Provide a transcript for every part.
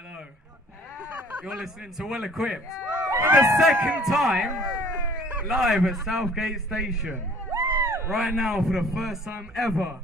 Hello. You're listening to Well Equipped for the second time live at Southgate Station. Right now, for the first time ever.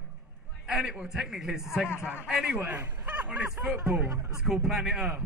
And it well, technically, it's the second time anywhere on this football. It's called Planet Earth.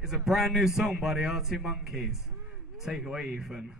It's a brand new song by the Arctic Monkeys. Take away, Ethan.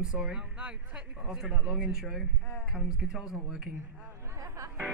I'm sorry. Oh, no, technical After that long intro, uh. Callum's guitar's not working. Oh.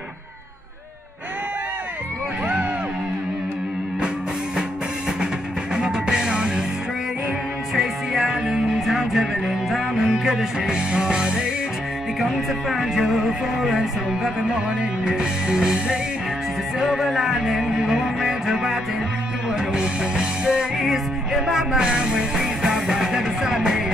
I'm up a bit on the train, Tracy Island, down and could have shaped heartache. They come to find you for ransom every morning, it's too late. She's a silver lining, long red writing through an open space. In my mind,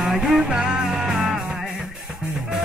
Are you mine? Oh,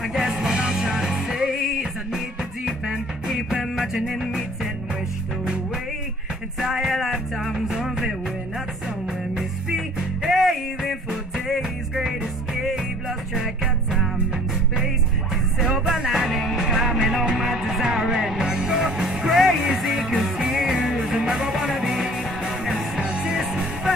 I guess what I'm trying to say is I need the deep end, keep imagining me ten wished away. Entire lifetimes unfair, we're not somewhere misbehaving for days. Great escape, lost track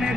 me,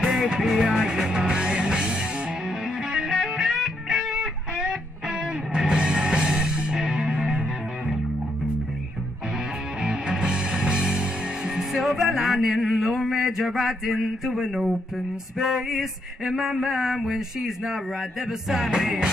silver lining, low major right into an open space. In my mind, when she's not right there beside me, I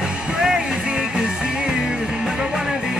go crazy, cause here's where I wanna be.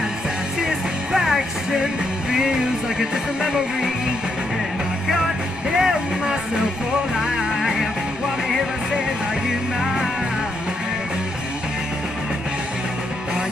And satisfaction feels like a distant memory.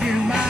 you my